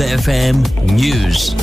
FM News.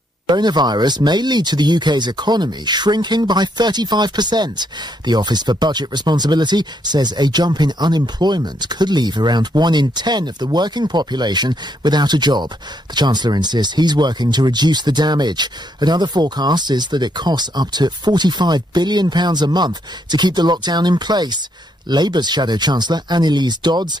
Coronavirus may lead to the UK's economy shrinking by 35%. The Office for Budget Responsibility says a jump in unemployment could leave around 1 in 10 of the working population without a job. The Chancellor insists he's working to reduce the damage. Another forecast is that it costs up to £45 billion a month to keep the lockdown in place. Labour's Shadow Chancellor, Anneliese Dodds,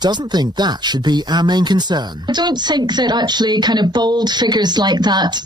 doesn't think that should be our main concern. I don't think that actually kind of bold figures like that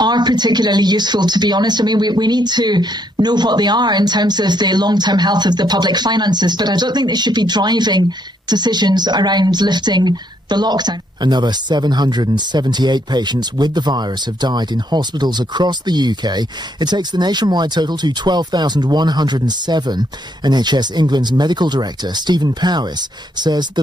are particularly useful, to be honest. I mean, we, we need to know what they are in terms of the long term health of the public finances, but I don't think they should be driving decisions around lifting the lockdown. Another 778 patients with the virus have died in hospitals across the UK. It takes the nationwide total to 12,107. NHS England's medical director, Stephen Powis, says the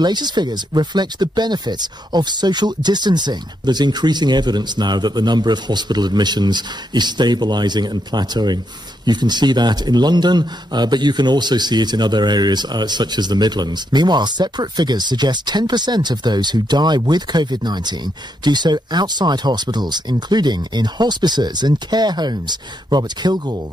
latest figures reflect the benefits of social distancing. There's increasing evidence now that the number of hospital admissions is stabilising and plateauing. You can see that in London, uh, but you can also see it in other areas uh, such as the Midlands. Meanwhile, separate figures suggest 10% of those who die with COVID-19 do so outside hospitals, including in hospices and care homes. Robert Kilgour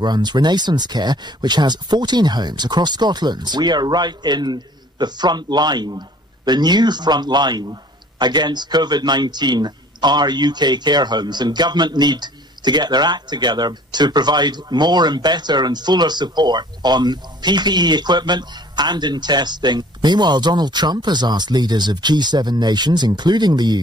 runs Renaissance Care, which has 14 homes across Scotland. We are right in the front line, the new front line against COVID-19 are UK care homes and government need to get their act together to provide more and better and fuller support on PPE equipment and in testing. Meanwhile, Donald Trump has asked leaders of G7 nations, including the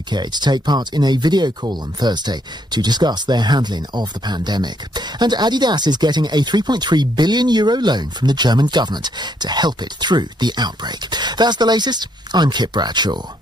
UK, to take part in a video call on Thursday to discuss their handling of the pandemic. And Adidas is getting a 3.3 billion euro loan from the German government to help it through the outbreak. That's the latest. I'm Kip Bradshaw.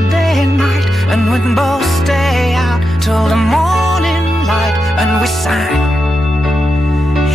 day and night, and we'd both stay out till the morning light, and we sang.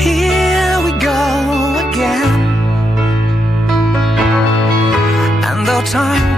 Here we go again, and though time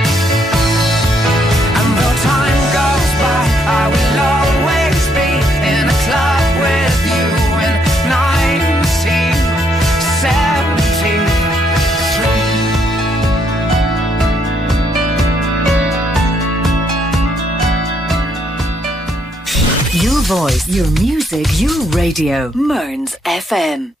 Music, your radio, Mearns FM.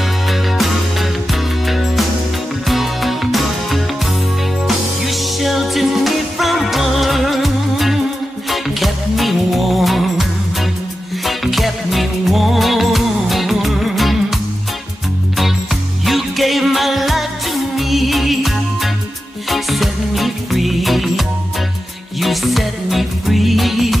free.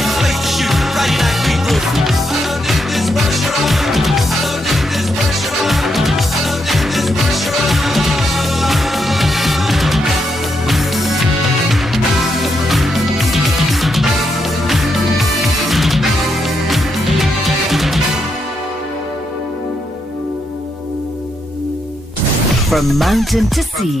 mountain to sea.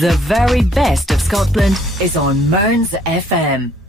The very best of Scotland is on Mearns FM.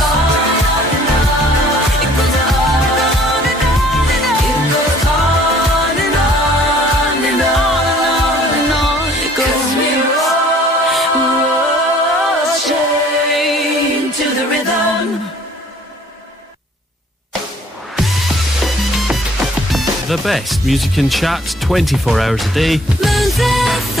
best music and chat 24 hours a day.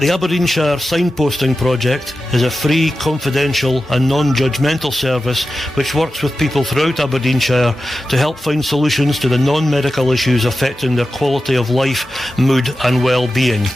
The Aberdeenshire Signposting Project is a free, confidential and non-judgmental service which works with people throughout Aberdeenshire to help find solutions to the non-medical issues affecting their quality of life, mood and well-being.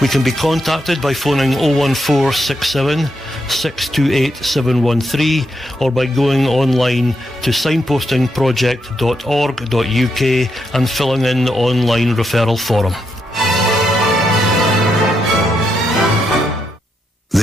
We can be contacted by phoning 01467 628713 or by going online to signpostingproject.org.uk and filling in the online referral form.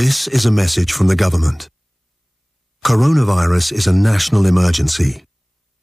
This is a message from the government. Coronavirus is a national emergency,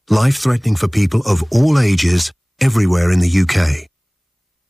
life-threatening for people of all ages everywhere in the UK.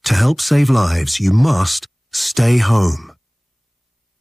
To help save lives, you must stay home.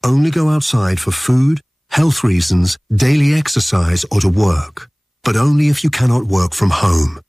Only go outside for food, health reasons, daily exercise or to work, but only if you cannot work from home.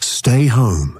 Stay home.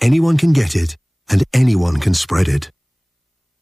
Anyone can get it and anyone can spread it.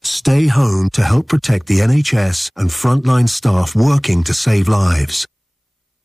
Stay home to help protect the NHS and frontline staff working to save lives.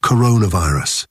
Coronavirus.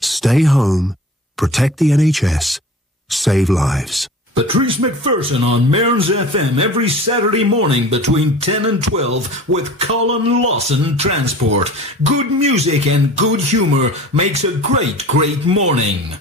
Stay home, protect the NHS, save lives. Patrice McPherson on Mearns FM every Saturday morning between 10 and 12 with Colin Lawson Transport. Good music and good humour makes a great, great morning.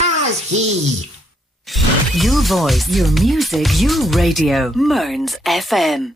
As he. Your voice, your music, your radio. Mearns FM.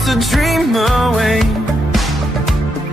You want's a dream away.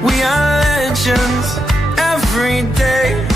We are legends every day.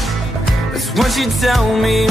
That's what she'd tell me.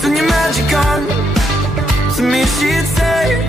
Turn your magic on. To me, she'd say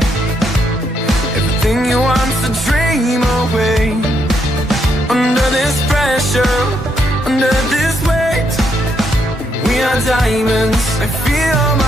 everything you want's a dream away. Under this pressure, under this weight. We are diamonds. I feel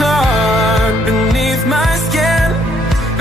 heart beneath my skin.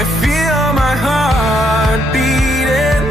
I feel my heart beating.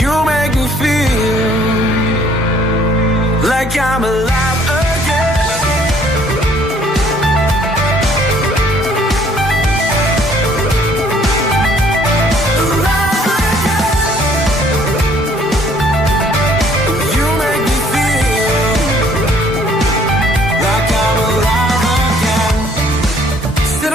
You make me feel like I'm alive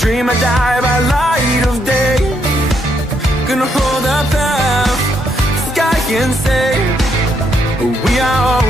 dream, I die by light of day. Gonna hold up the sky and say, We are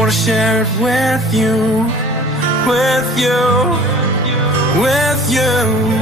Wanna share it with you, with you, with you.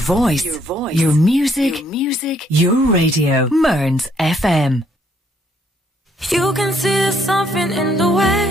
Voice, your voice, your music, your music, your radio. Mearns FM. You can see there's something in the way.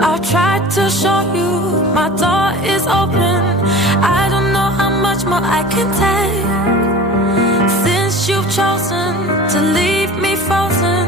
I've tried to show you my door is open. I don't know how much more I can take. Since you've chosen to leave me frozen,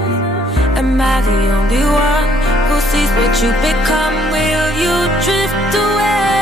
am I the only one who sees what you become? Will you drift away?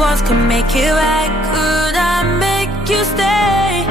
Once could make it right. Could I make you stay?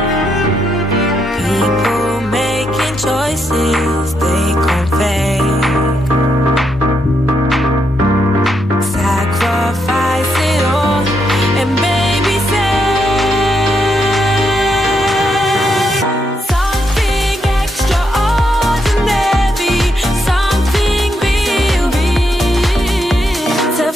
People making choices they convey.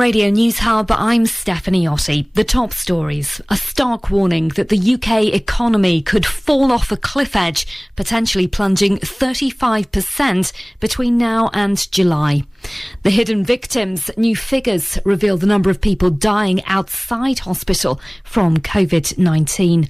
Radio News Hub, I'm Stephanie Otti. The top stories. A stark warning that the UK economy could fall off a cliff edge, potentially plunging 35% between now and July. The hidden victims, new figures reveal the number of people dying outside hospital from COVID-19.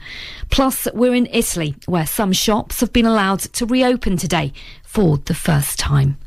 Plus, we're in Italy, where some shops have been allowed to reopen today for the first time.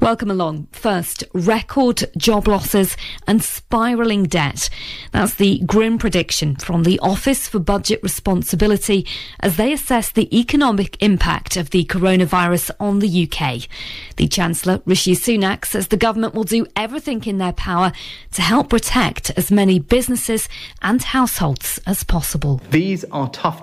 Welcome along. First, record job losses and spiralling debt. That's the grim prediction from the Office for Budget Responsibility as they assess the economic impact of the coronavirus on the UK. The Chancellor, Rishi Sunak, says the government will do everything in their power to help protect as many businesses and households as possible. These are tough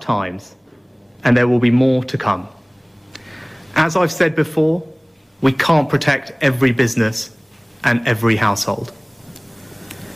times, and there will be more to come. As I've said before, we can't protect every business and every household.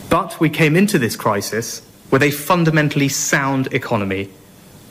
But we came into this crisis with a fundamentally sound economy,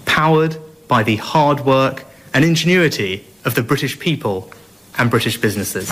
powered by the hard work and ingenuity of the British people and British businesses.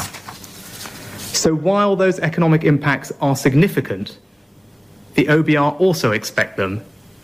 So while those economic impacts are significant, the OBR also expect them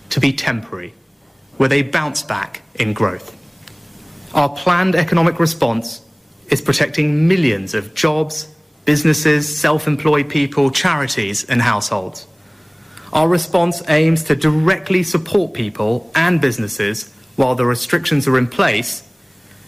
to be temporary, with a bounce back in growth. Our planned economic response is protecting millions of jobs, businesses, self employed people, charities, and households. Our response aims to directly support people and businesses while the restrictions are in place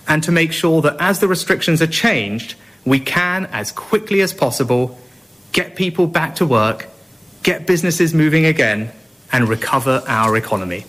and to make sure that as the restrictions are changed, we can, as quickly as possible, get people back to work, get businesses moving again, and recover our economy.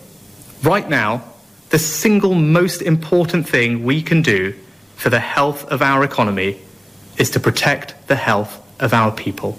Right now, the single most important thing we can do for the health of our economy is to protect the health of our people.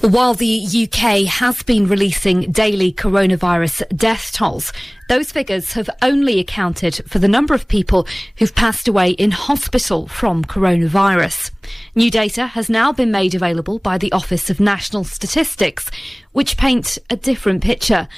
While the UK has been releasing daily coronavirus death tolls, those figures have only accounted for the number of people who've passed away in hospital from coronavirus. New data has now been made available by the Office of National Statistics, which paint a different picture.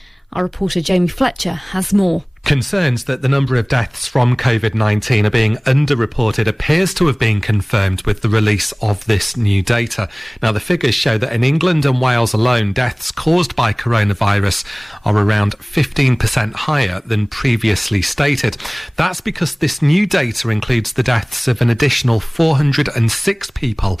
Our reporter Jamie Fletcher has more. Concerns that the number of deaths from COVID 19 are being underreported appears to have been confirmed with the release of this new data. Now, the figures show that in England and Wales alone, deaths caused by coronavirus are around 15% higher than previously stated. That's because this new data includes the deaths of an additional 406 people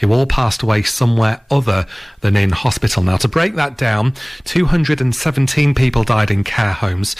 who all passed away somewhere other than in hospital. Now, to break that down, 217 people died in care homes,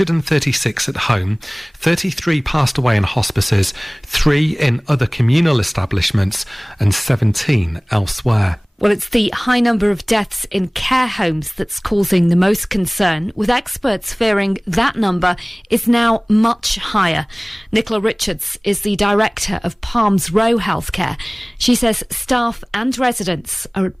136 at home, 33 passed away in hospices, 3 in other communal establishments, and 17 elsewhere. Well, it's the high number of deaths in care homes that's causing the most concern, with experts fearing that number is now much higher. Nicola Richards is the director of Palms Row Healthcare. She says staff and residents are at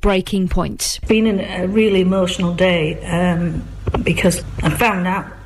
breaking point. It's been a really emotional day um, because I found out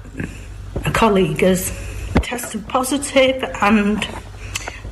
a colleague has tested positive and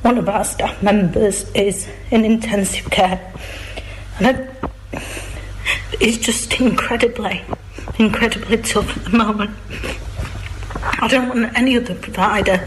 one of our staff members is in intensive care. And it's just incredibly, incredibly tough at the moment. I don't want any other provider,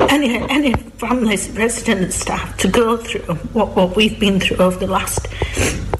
any any families, resident staff to go through what, what we've been through over the last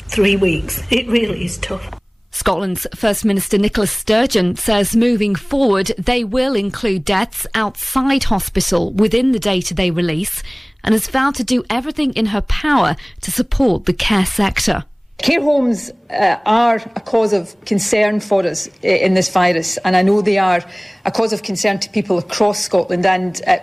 three weeks. It really is tough. Scotland's First Minister Nicola Sturgeon says moving forward, they will include deaths outside hospital within the data they release and has vowed to do everything in her power to support the care sector. Care homes uh, are a cause of concern for us uh, in this virus, and I know they are a cause of concern to people across Scotland and uh,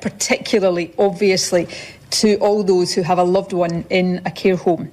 particularly, obviously, to all those who have a loved one in a care home.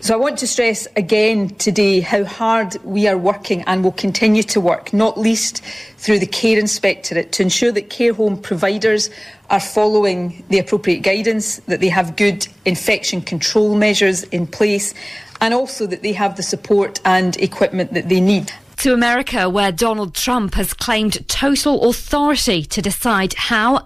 So I want to stress again today how hard we are working and will continue to work, not least through the Care Inspectorate, to ensure that care home providers are following the appropriate guidance, that they have good infection control measures in place, and also that they have the support and equipment that they need to America, where Donald Trump has claimed total authority to decide how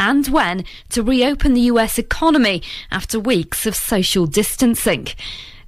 and when to reopen the US economy after weeks of social distancing.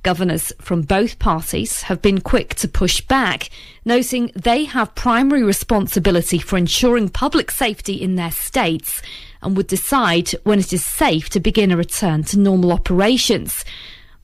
Governors from both parties have been quick to push back, noting they have primary responsibility for ensuring public safety in their states and would decide when it is safe to begin a return to normal operations.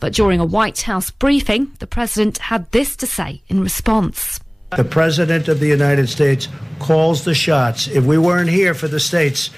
But during a White House briefing, the president had this to say in response. The President of the United States calls the shots. If we weren't here for the states,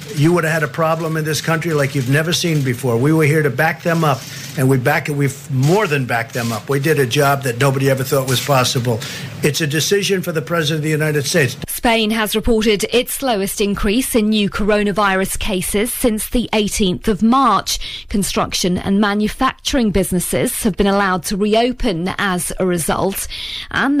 you would have had a problem in this country like you've never seen before. We were here to back them up, and we back we've more than backed them up. We did a job that nobody ever thought was possible. It's a decision for the President of the United States. Spain has reported its slowest increase in new coronavirus cases since the 18th of March. Construction and manufacturing businesses have been allowed to reopen as a result, and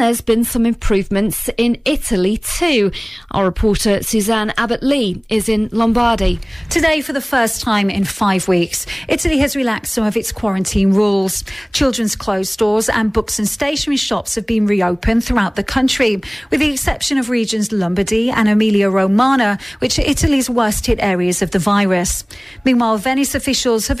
there's been some improvements in Italy too. Our reporter Suzanne Abbott Lee is in Lombardy. Today, for the first time in five weeks, Italy has relaxed some of its quarantine rules. Children's clothes stores and books and stationery shops have been reopened throughout the country, with the exception of regions Lombardy and Emilia Romagna, which are Italy's worst hit areas of the virus. Meanwhile, Venice officials have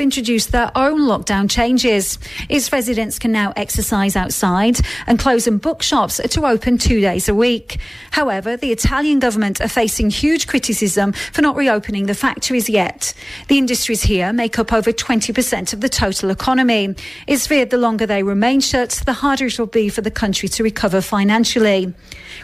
introduced their own lockdown changes. Its residents can now exercise outside and clothes and bookshops are to open two days a week. However, the Italian government are facing huge criticism for not reopening the factories yet. The industries here make up over 20% of the total economy. It's feared the longer they remain shut, the harder it will be for the country to recover financially.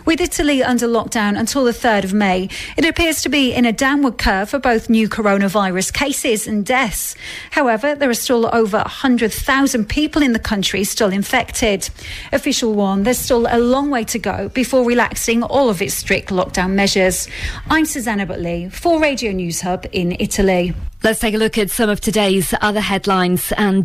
With Italy under lockdown until the 3rd of May, it appears to be in a downward curve for both new coronavirus cases and deaths. However, there are still over 100,000 people in the country still infected. Official warn there's still a long way to go before relaxing all of its strict lockdown measures. I'm Susanna Butley for Radio News Hub in Italy. Let's take a look at some of today's other headlines. And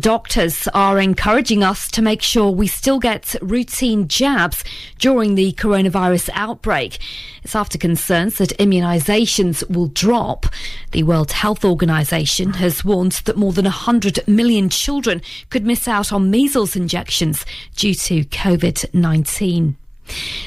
doctors are encouraging us to make sure we still get routine jabs during the coronavirus outbreak. It's after concerns that immunisations will drop. The World Health Organization has warned that more than 100 million children could miss out on measles injections due to COVID 19.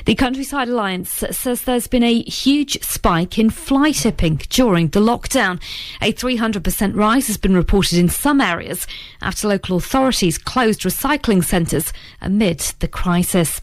The Countryside Alliance says there's been a huge spike in fly tipping during the lockdown. A 300% rise has been reported in some areas after local authorities closed recycling centres amid the crisis.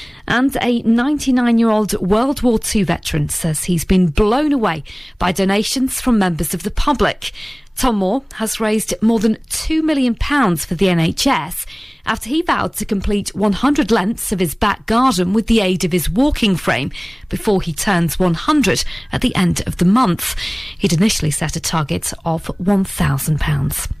And a 99 year old World War II veteran says he's been blown away by donations from members of the public. Tom Moore has raised more than £2 million for the NHS after he vowed to complete 100 lengths of his back garden with the aid of his walking frame before he turns 100 at the end of the month. He'd initially set a target of £1,000.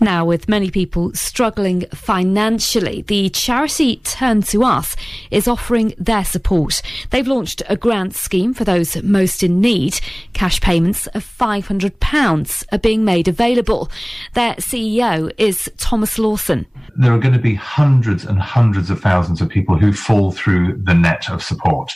Now, with many people struggling financially, the charity Turn to Us is offering their support. They've launched a grant scheme for those most in need. Cash payments of £500 are being made available. Their CEO is Thomas Lawson. There are going to be hundreds and hundreds of thousands of people who fall through the net of support.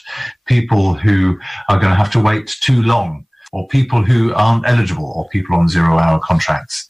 People who are going to have to wait too long or people who aren't eligible or people on zero hour contracts.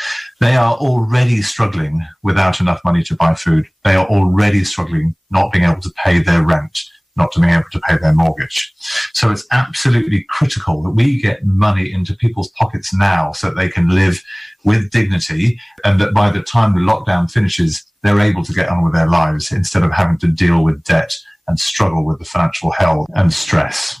They are already struggling without enough money to buy food. They are already struggling not being able to pay their rent, not being able to pay their mortgage. So it's absolutely critical that we get money into people's pockets now so that they can live with dignity and that by the time the lockdown finishes, they're able to get on with their lives instead of having to deal with debt and struggle with the financial hell and stress.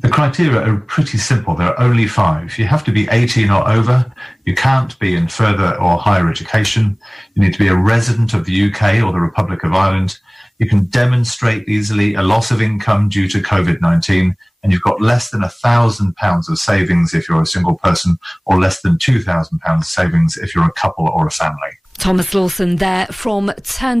The criteria are pretty simple. There are only five. You have to be 18 or over. You can't be in further or higher education. You need to be a resident of the UK or the Republic of Ireland. You can demonstrate easily a loss of income due to COVID-19 and you've got less than a thousand pounds of savings if you're a single person or less than two thousand pounds savings if you're a couple or a family. Thomas Lawson there from Turn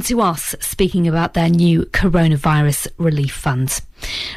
to Us speaking about their new coronavirus relief fund.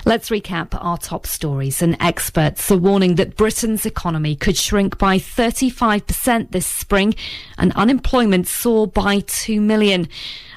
Let's recap our top stories. And experts are warning that Britain's economy could shrink by 35% this spring and unemployment soar by 2 million.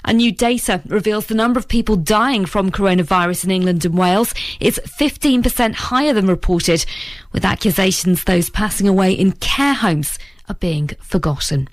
A new data reveals the number of people dying from coronavirus in England and Wales is 15% higher than reported, with accusations those passing away in care homes are being forgotten.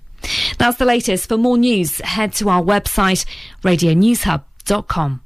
That's the latest. For more news, head to our website, radionewshub.com.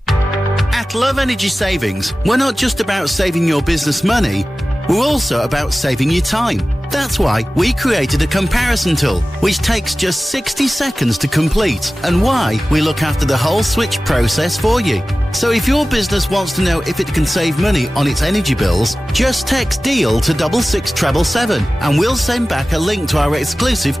At Love Energy Savings, we're not just about saving your business money, we're also about saving you time. That's why we created a comparison tool, which takes just 60 seconds to complete, and why we look after the whole switch process for you. So if your business wants to know if it can save money on its energy bills, just text DEAL to double six treble seven, and we'll send back a link to our exclusive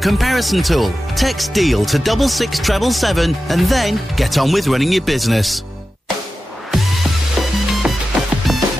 comparison tool. Text DEAL to double six treble seven, and then get on with running your business.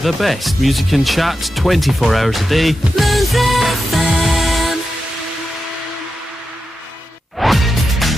The best music and chat 24 hours a day.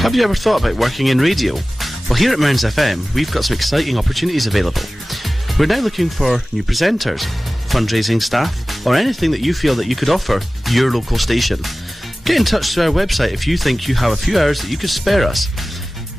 Have you ever thought about working in radio? Well, here at Mearns FM, we've got some exciting opportunities available. We're now looking for new presenters, fundraising staff, or anything that you feel that you could offer your local station. Get in touch to our website if you think you have a few hours that you could spare us.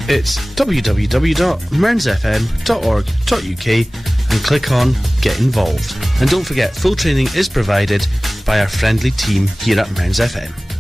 It's www.mearnsfm.org.uk and click on Get Involved. And don't forget, full training is provided by our friendly team here at Mearns FM.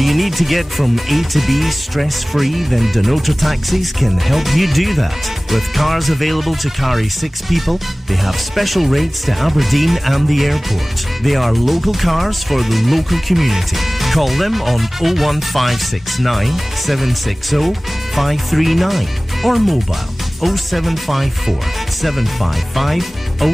Do you need to get from A to B stress free? Then Dunnottar Taxis can help you do that. With cars available to carry six people, they have special rates to Aberdeen and the airport. They are local cars for the local community. Call them on 01569 760 539 or mobile 0754 755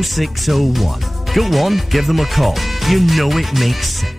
0601. Go on, give them a call. You know it makes sense.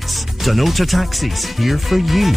Dunnottar Taxis, here for you.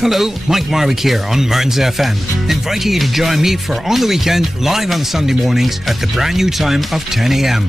Hello, Mike Marwick here on Mearns FM, inviting you to join me for On the Weekend live on Sunday mornings at the brand new time of 10 a.m.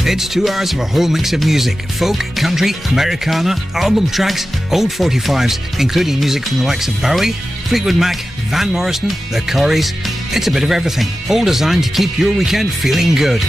It's two hours of a whole mix of music folk, country, Americana, album tracks, old 45s, including music from the likes of Bowie, Fleetwood Mac, Van Morrison, The Corries. It's a bit of everything, all designed to keep your weekend feeling good.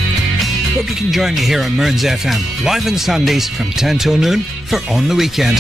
Hope you can join me here on Mearns FM, live on Sundays from 10 till noon for On the Weekend.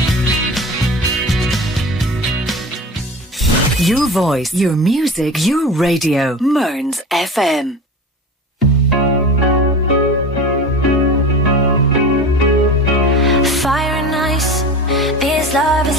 Your voice, your music, your radio. Mearns FM.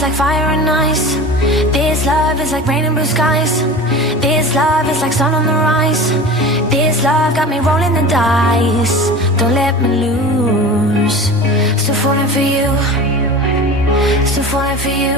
Like fire and ice. This love is like rain and blue skies. This love is like sun on the rise. This love got me rolling the dice. Don't let me lose. Still falling for you. Still falling for you.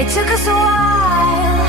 It took us a while.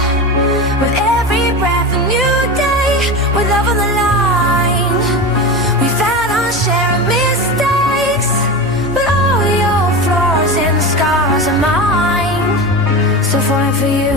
With every breath, a new day. With love on the line. Falling for you.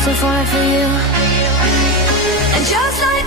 Still falling for you. And just like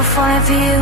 Still falling for you.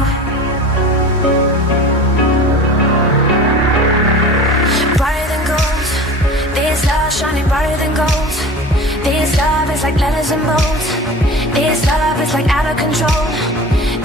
Brighter than gold, this love shining brighter than gold. This love is like letters and bold. This love is like out of control.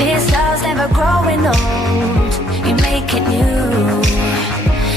This love's never growing old. You make it new.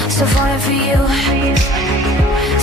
Still falling for you.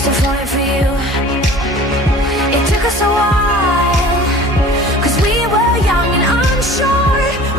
Still falling for you. It took us a while.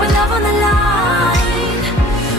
With love on the line.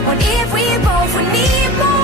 What if we both would need more?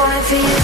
Falling for you.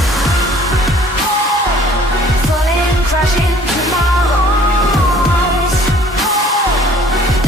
Falling, crashing my arms.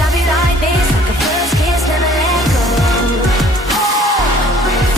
Love you like this, like a first kiss, never let go.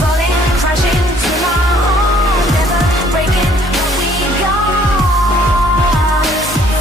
Falling, crashing my arms, never breaking.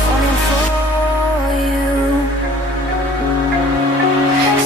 Falling for you,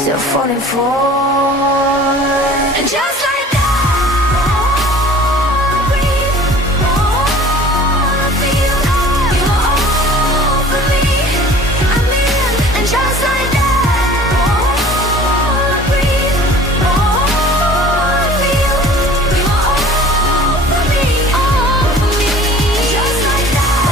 still falling for.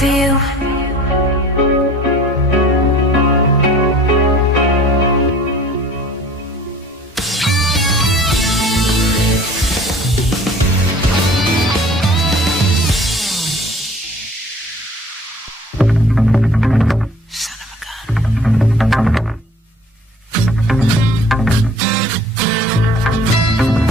For you.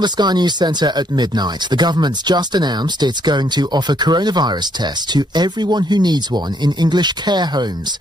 From the Sky News Centre at midnight, the government's just announced it's going to offer coronavirus tests to everyone who needs one in English care homes.